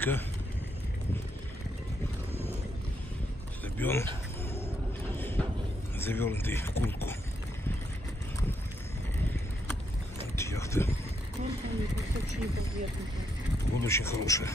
Чайка. Стабион. Завернутый в куртку. Вот яхта. Вот очень хорошая.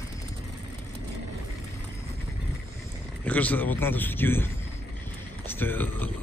Мне кажется, вот надо все-таки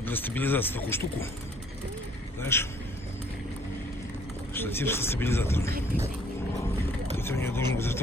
для стабилизации такую штуку. Знаешь? Штатив со стабилизатором.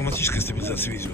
Автоматическая стабилизация видео.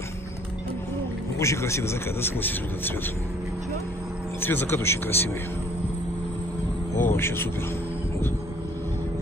Очень красивый закат, да, согласись, вот этот цвет. Цвет заката очень красивый. О, вообще супер.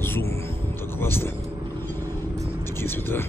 Зум. Так классно. Такие цвета.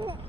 Oh.